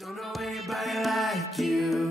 Don't know anybody like you,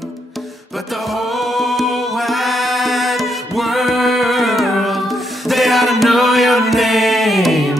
but the whole wide world, they ought to know your name.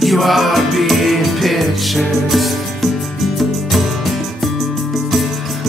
You ought to be in pictures.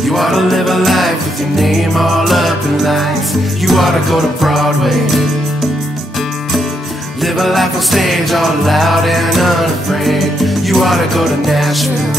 You ought to live a life with your name all up in lights. You ought to go to Broadway. Live a life on stage all loud and unafraid you ought to go to Nashville.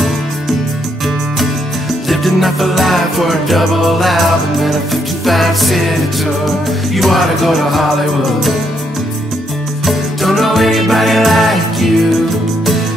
Lived enough alive for a double album and a 55 city tour. You ought to go to Hollywood. Don't know anybody like you,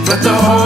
but the whole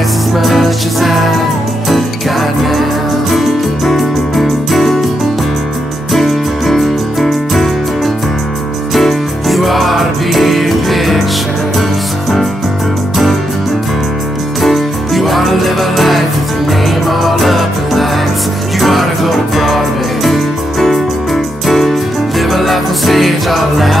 out loud.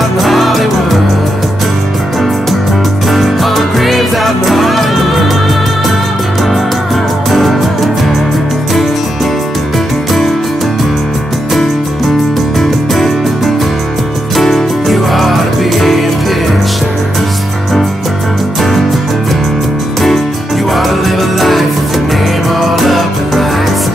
out